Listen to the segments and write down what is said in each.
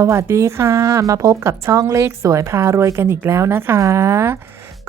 สวัสดีค่ะ มาพบกับช่องเลขสวยพารวยกันอีกแล้วนะคะ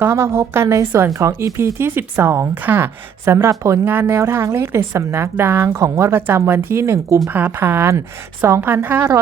ก็มาพบกันในส่วนของ EP ที่ 12 ค่ะสำหรับผลงานแนวทางเลขเด็ดสำนักดังของงวดประจำวันที่ 1 กุมภาพันธ์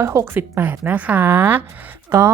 2568 นะคะก็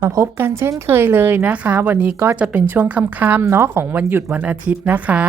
มาพบกันเช่นเคยเลยนะคะ วันนี้ก็จะเป็นช่วงค่ำๆเนาะของวันหยุดวันอาทิตย์นะคะ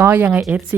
ก็ยังไง FC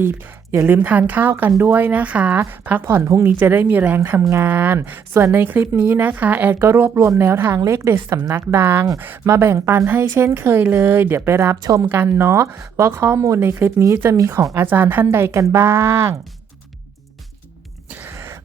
อย่าลืมทานข้าวกันด้วยนะคะ พักผ่อนพรุ่งนี้จะได้มีแรงทำงาน ส่วนในคลิปนี้นะคะ แอดก็รวบรวมแนวทางเลขเด็ดสำนักดัง มาแบ่งปันให้เช่นเคยเลย เดี๋ยวไปรับชมกันเนาะว่าข้อมูลในคลิปนี้จะมีของอาจารย์ท่านใดกันบ้าง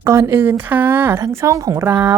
ก่อนอื่นค่ะ ทั้งช่องของเรา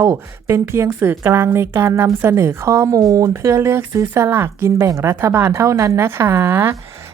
เป็นเพียงสื่อกลางในการนำเสนอข้อมูล เพื่อเลือกซื้อสลากกินแบ่งรัฐบาลเท่านั้นนะคะ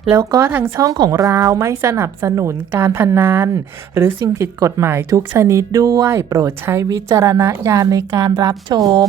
แล้วก็ทางช่องของเราไม่สนับสนุนการพนัน หรือสิ่งผิดกฎหมายทุกชนิดด้วย โปรดใช้วิจารณญาณในการรับชม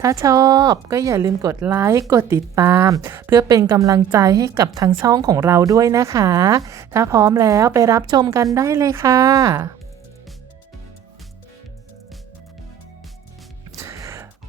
ถ้าชอบก็อย่าลืมกดไลค์กดติดตาม เพื่อเป็นกำลังใจให้กับทางช่องของเราด้วยนะคะ ถ้าพร้อมแล้วไปรับชมกันได้เลยค่ะ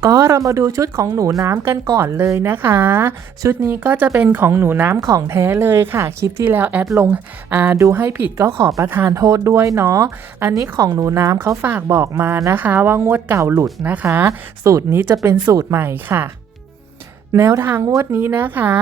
ก็เรามาดูชุดของหนูน้ำกันก่อนเลยนะคะ ชุดนี้ก็จะเป็นของหนูน้ำของแท้เลยค่ะ คลิปที่แล้วแอดลงดูให้ผิดก็ขอประทานโทษด้วยเนาะอันนี้ของหนูน้ำเขาฝากบอกมานะคะว่างวดเก่าหลุดนะคะ สูตรนี้จะเป็นสูตรใหม่ค่ะ แนวทางงวดนี้นะคะ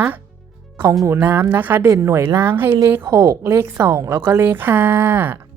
ของหนูน้ำนะคะ เด่นหน่วยล่างให้เลข 6 เลข 2 แล้วก็เลข 5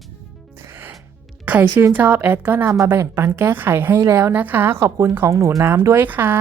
ใครชื่นชอบแอดก็นำมาแบ่งปันแก้ไขให้แล้วนะคะ ขอบคุณของหนูน้ำด้วยค่ะ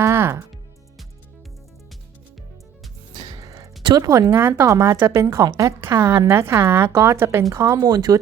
ชุดผลงานต่อมาจะเป็นของแอดคารนะคะ ก็จะเป็นข้อมูลชุด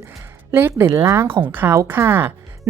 เลขเด่นล่างของเขาค่ะ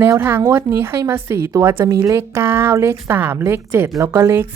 แนวทางงวดนี้ให้มา 4 ตัวจะมีเลข 9 เลข 3 เลข 7 แล้วก็เลข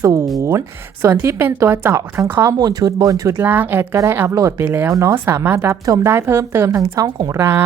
0 ส่วนที่เป็นตัวเจาะทั้งข้อมูลชุดบนชุดล่างแอดก็ได้อัปโหลดไปแล้วเนาะสามารถรับชมได้เพิ่มเติมทางช่องของเรา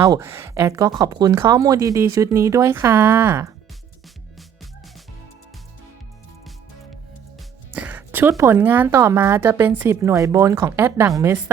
แอดก็ขอบคุณข้อมูลดีๆ ชุดนี้ด้วยค่ะ ชุดผลงานต่อมาจะเป็น 10 หน่วยบนของแอดดั่งเมสไซ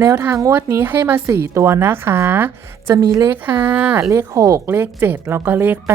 แนวทางงวดนี้ให้มา 4 ตัวนะคะ จะมีเลข 5 เลข 6 เลข 7 แล้วก็เลข 8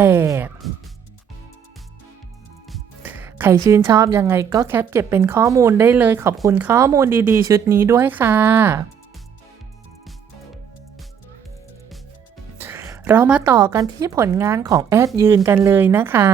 ใครชื่นชอบยังไงก็แคปเก็บเป็นข้อมูลได้เลยขอบคุณข้อมูลดีๆ ชุดนี้ด้วยค่ะ เรามาต่อกันที่ผลงานของแอดยืนกันเลยนะคะ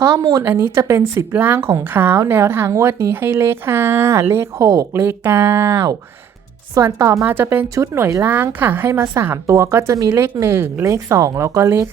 ข้อมูลอันนี้จะเป็น 10 ล่างของเขาแนวทางงวดนี้ให้เลข 5 เลข 6 เลข 9 ส่วนต่อมาจะเป็นชุดหน่วยล่างค่ะ ให้มา 3 ตัวก็จะมีเลข 1 เลข 2 แล้วก็เลข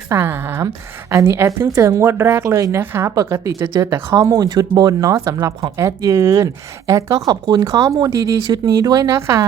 3 อันนี้แอดเพิ่งเจองวดแรกเลยนะคะ ปกติจะเจอแต่ข้อมูลชุดบนเนาะสำหรับของแอดยืน แอดก็ขอบคุณข้อมูลดีๆ ชุดนี้ด้วยนะคะ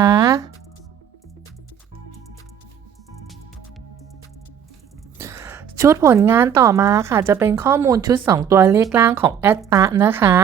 ชุดผลงานต่อมาค่ะจะเป็นข้อมูลชุด 2 ตัวเลขล่างของแอดตะนะคะ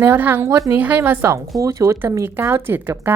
แนวทางงวดนี้ให้มา 2 คู่ชุดจะมี 97 กับ 95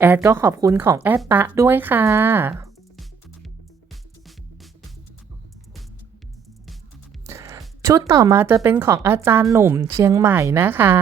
แอดก็ขอบคุณของแอดตะด้วยค่ะ ชุดต่อมาจะเป็นของอาจารย์หนุ่มเชียงใหม่นะคะ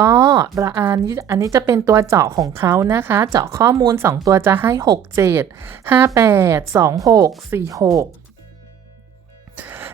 ก็ระอันนี้อันนี้จะเป็นตัวเจาะของเขานะคะ เจาะข้อมูล 2 ตัวจะให้ 6 7 5 8 2 6 4 6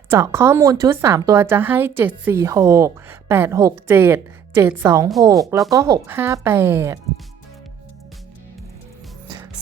เจาะข้อมูลชุด 3 ตัวจะให้ 7 4 6 8 6 7 7 2 6 แล้วก็ 6 5 8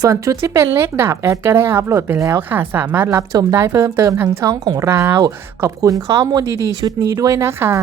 ส่วนชุดที่เป็นเลขดาบแอดก็ได้อัปโหลดไปแล้วค่ะ สามารถรับชมได้เพิ่มเติมทางช่องของเรา ขอบคุณข้อมูลดีๆ ชุดนี้ด้วยนะคะ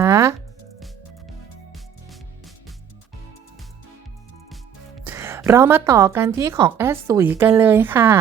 เรามาต่อกันที่ของแอดสุยกันเลยค่ะ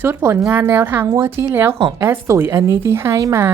ชุดผลงานแนวทางงวดที่แล้วของแอดสุยอันนี้ที่ให้มา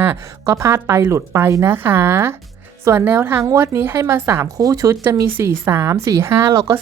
ก็พลาดไปหลุดไปนะคะ ส่วนแนวทางงวดนี้ให้มา 3 คู่ชุดจะมี 4 3 4 5 แล้วก็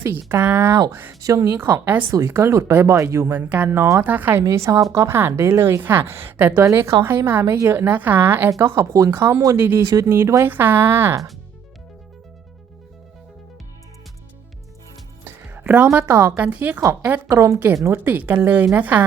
49 ช่วงนี้ของแอดสุยก็หลุดไปบ่อยอยู่เหมือนกันเนาะถ้าใครไม่ชอบก็ผ่านได้เลยค่ะ แต่ตัวเลขเขาให้มาไม่เยอะนะคะ แอดก็ขอบคุณข้อมูลดีๆ ชุดนี้ด้วยค่ะ เรามาต่อกันที่ของแอดกรมเกตนุติกันเลยนะคะ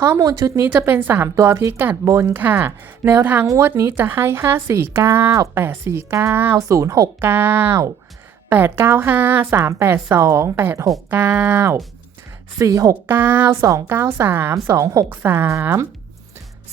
ข้อมูลชุดนี้จะเป็น 3 ตัวพิกัดบนค่ะ แนวทางงวดนี้จะให้ 549 849 069 895 382 869 469 293 263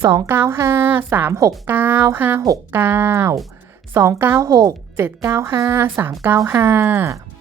295 369 569 296 795 395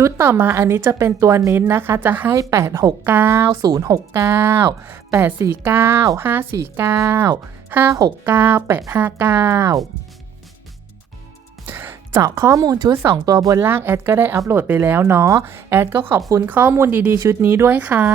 ชุดต่อมาอันนี้จะเป็นตัวเน้นนะคะจะให้ 869 069 849 549 569 859 เจาะข้อมูลชุด 2 ตัวบนล่างแอดก็ได้อัปโหลดไปแล้วเนาะแอดก็ขอบคุณข้อมูลดีๆ ชุดนี้ด้วยค่ะ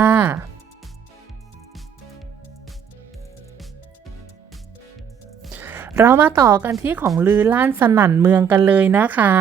เรามาต่อกันที่ของลือล้านสนั่นเมืองกันเลยนะคะ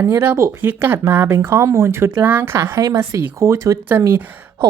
อันนี้ระบุพิกัดมาเป็นข้อมูลชุดล่างค่ะ ให้มา 4 คู่ชุดจะมี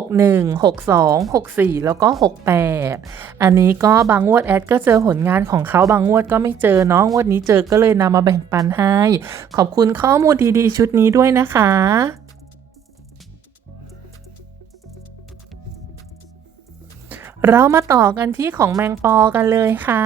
61 62 64 แล้วก็ 68 อันนี้ก็บางงวดแอดก็เจอผลงานของเขาบางงวดก็ไม่เจอเนาะงวดนี้เจอก็เลยนำมาแบ่งปันให้ ขอบคุณข้อมูลดีๆ ชุดนี้ด้วยนะคะเรามาต่อกันที่ของแมงปอกันเลยค่ะ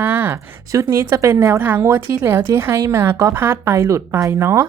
ชุดนี้จะเป็นแนวทางงวดที่แล้วที่ให้มาก็พลาดไปหลุดไปเนาะ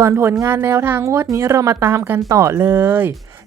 ส่วนผลงานแนวทางงวดนี้เรามาตามกันต่อเลย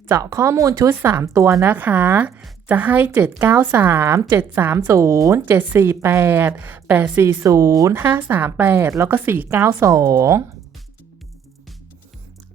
เจาะข้อมูลชุด 3 ตัวนะคะ จะให้ 793 730 748 840 538 แล้วก็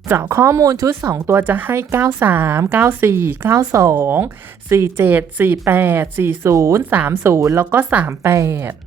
492จาะข้อมูลชุด 2 ตัวจะให้ 93 94 92 47 48 40 30 แล้วก็ 38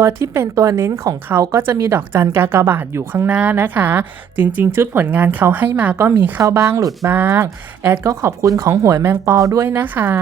ตัวที่เป็นตัวเน้นของเขาก็จะมีดอกจันกากบาทอยู่ข้างหน้านะคะ จริงๆ ชุดผลงานเขาให้มาก็มีเข้าบ้างหลุดบ้าง แอดก็ขอบคุณของหวยแมงปอด้วยนะคะ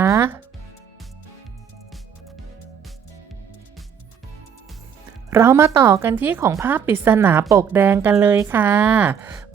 เรามาต่อกันที่ของภาพปริศนาปกแดงกันเลยค่ะ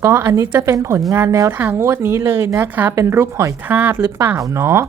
ก็อันนี้จะเป็นผลงานแนวทางงวดนี้เลยนะคะ เป็นรูปหอยทากหรือเปล่าเนาะ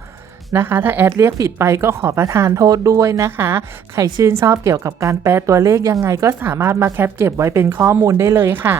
นะคะ ถ้าแอดเรียกผิดไปก็ขอประทานโทษด้วยนะคะ ใครชื่นชอบเกี่ยวกับการแปลตัวเลขยังไงก็สามารถมาแคปเก็บไว้เป็นข้อมูลได้เลยค่ะ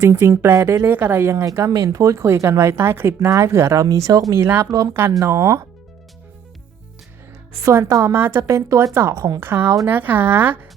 จริง ๆ แปลได้เลขอะไรยังไงก็เมนพูดคุยกันไว้ใต้คลิปหน้าเผื่อเรามีโชคมีลาบร่วมกันเนาะ ส่วนต่อมาจะเป็นตัวเจาะของเขานะคะ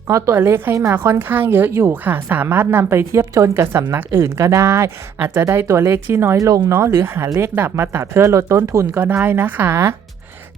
ก็ตัวเลขให้มาค่อนข้างเยอะอยู่ค่ะ สามารถนำไปเทียบชนกับสำนักอื่นก็ได้ อาจจะได้ตัวเลขที่น้อยลงเนาะหรือหาเลขดับมาตัดเพื่อลดต้นทุนก็ได้นะคะ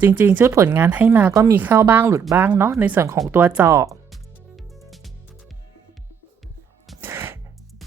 จริงๆ ชุดผลงานให้มาก็มีเข้าบ้างหลุดบ้างเนาะในส่วนของตัวเจาะ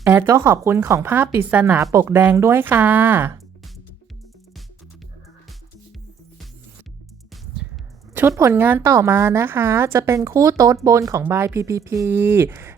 แอดก็ขอบคุณของภาพปริศนาปกแดงด้วยค่ะ ชุดผลงานต่อมานะคะ จะเป็นคู่โต๊ดบนของบาย PPP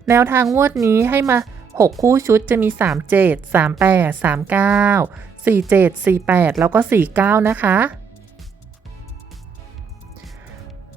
แนวทางงวดนี้ให้มา 6 คู่ชุดจะมี 37 38 39 47 48 แล้วก็ 49 นะคะ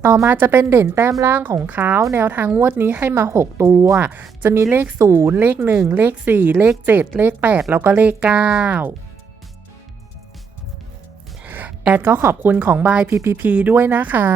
ต่อมาจะเป็นเด่นแต้มล่างของเขา แนวทางงวดนี้ให้มา 6 ตัว จะมีเลข 0 เลข 1 เลข 4 เลข 7 เลข 8 แล้วก็เลข 9 แอดก็ขอบคุณของบาย PPP ด้วยนะคะ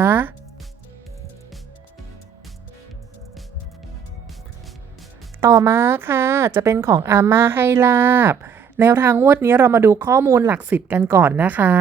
ต่อมาค่ะจะเป็นของอาม่าให้ลาบ แนวทางงวดนี้เรามาดูข้อมูลหลักสิบกันก่อนนะคะ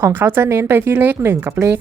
ของเขาจะเน้นไปที่เลข 1 กับเลข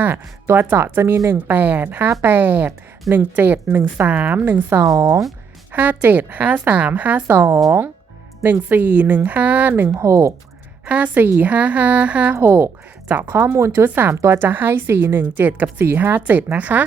5 ตัวเจาะจะมี 18 58 17 13 12 57 53 52 14 15 16 54 55 56 เจาะข้อมูลชุด 3 ตัวจะให้ 417 กับ 457 นะคะ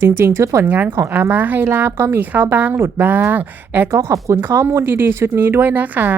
จริงๆ ชุดผลงานของอาม่าให้ลาบก็มีเข้าบ้างหลุดบ้าง แอดก็ขอบคุณข้อมูลดีๆ ชุดนี้ด้วยนะคะ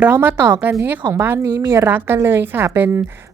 เรามาต่อกันที่ของบ้านนี้มีรักกันเลยค่ะ เป็น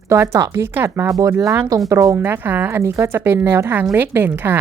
ตัวเจาะพิกัดมาบนล่างตรงๆนะคะ อันนี้ก็จะเป็นแนวทางเลขเด่นค่ะ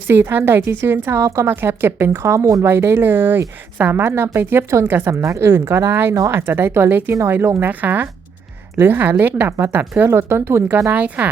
FC ท่านใดที่ชื่นชอบก็มาแคปเก็บเป็นข้อมูลไว้ได้เลย สามารถนำไปเทียบชนกับสำนักอื่นก็ได้เนาะอาจจะได้ตัวเลขที่น้อยลงนะคะ หรือหาเลขดับมาตัดเพื่อลดต้นทุนก็ได้ค่ะ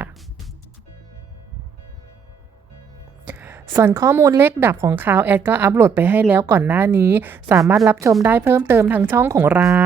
ส่วนข้อมูลเลขดับของคาวแอดก็อัปโหลดไปให้แล้วก่อนหน้านี้ สามารถรับชมได้เพิ่มเติมทางช่องของเรา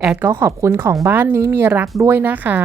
แอดก็ขอบคุณของบ้านนี้มีรักด้วยนะคะ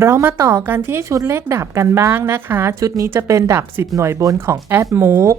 เรามาต่อกันที่ชุดเลขดับกันบ้างนะคะ ชุดนี้จะเป็นดับ 10 หน่วยบนของแอดมูก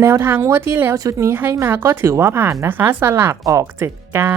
แนวทางงวดที่แล้วชุดนี้ให้มาก็ถือว่าผ่านนะคะ สลากออก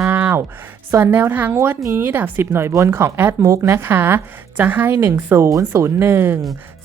79 ส่วนแนวทางงวดนี้ดับ 10 หน่วยบนของแอดมุกนะคะ จะให้ 1001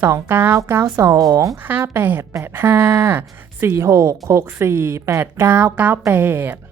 2992 5885 4664 8998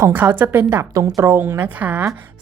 ของเขาจะเป็นดับตรงๆนะคะ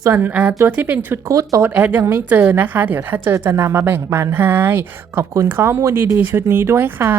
ส่วนตัวที่เป็นชุดคู่โต๊ดแอดยังไม่เจอนะคะ เดี๋ยวถ้าเจอจะนำมาแบ่งปันให้ ขอบคุณข้อมูลดีๆ ชุดนี้ด้วยค่ะ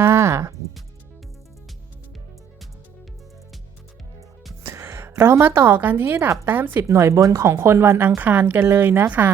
เรามาต่อกันที่ดับแต้ม 10 หน่วยบนของคนวันอังคารกันเลยนะคะ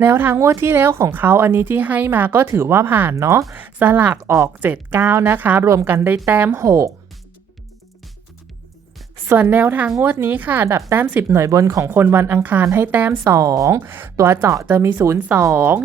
แนวทางงวดที่แล้วของเขาอันนี้ที่ให้มาก็ถือว่าผ่านเนาะสลากออก 79 นะคะ รวมกันได้แต้ม 6 ส่วนแนวทางงวดนี้ค่ะ ดับแต้ม 10 หน่วยบนของคนวันอังคารให้แต้ม 2 ตัวเจาะจะมี 0 2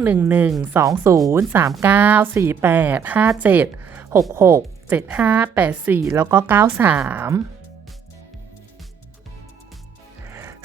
1 1 2 0 3 9 4 8 5 7 6 6 7 5 8 4 แล้วก็ 93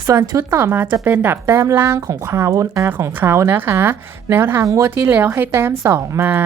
ส่วนชุดต่อมาจะเป็นดับแต้มล่างของคาววนอาของเขานะคะ แนวทางงวดที่แล้วให้แต้ม 2 มา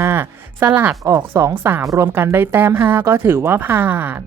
สลากออก 2 3 รวมกันได้แต้ม 5 ก็ถือว่าผ่าน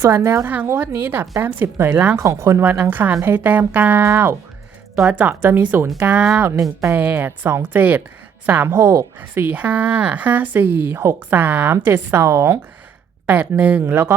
ส่วนแนวทางงวดนี้ดับแต้ม 10 หน่วยล่างของคนวันอังคารให้แต้ม 9 ตัวเจาะจะมี 0 9 1 8 2 7 3 6 4 5 5 4 6 3 7 2 8 1 แล้วก็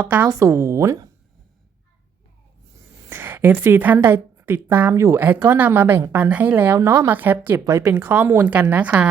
90 FC ท่านใดติดตามอยู่แอดก็นำมาแบ่งปันให้แล้วเนาะมาแคปเก็บไว้เป็นข้อมูลกันนะคะ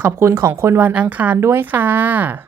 ขอบคุณของคนวันอังคารด้วยค่ะ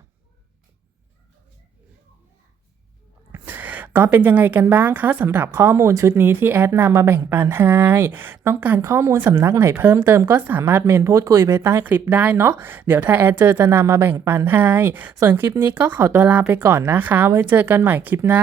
ก็เป็นยังไงกันบ้างคะสำหรับข้อมูลชุดนี้ที่แอดนำมาแบ่งปันให้ ต้องการข้อมูลสำนักไหนเพิ่มเติมก็สามารถเมนพูดคุยไปใต้คลิปได้เนาะเดี๋ยวถ้าแอดเจอจะนำมาแบ่งปันให้ ส่วนคลิปนี้ก็ขอตัวลาไปก่อนนะคะ ไว้เจอกันใหม่คลิปหน้า